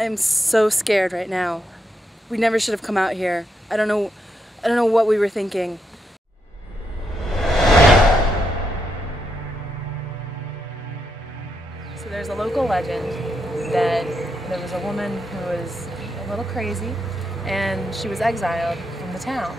I am so scared right now. We never should have come out here. I don't know I don't know what we were thinking. So there's a local legend that there was a woman who was a little crazy and she was exiled from the town.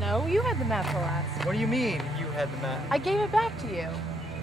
No, you had the map the last. What do you mean you had the map? I gave it back to you.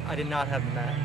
I did not have the map.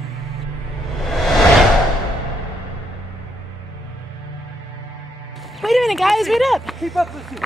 Wait a minute, guys, wait up. Keep up with you.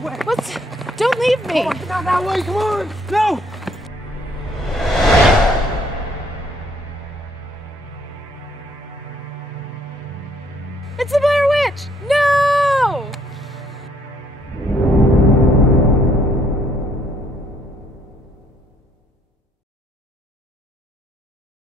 What? What's? Don't leave me. Get out that way, come on! No! It's the Blair Witch. No.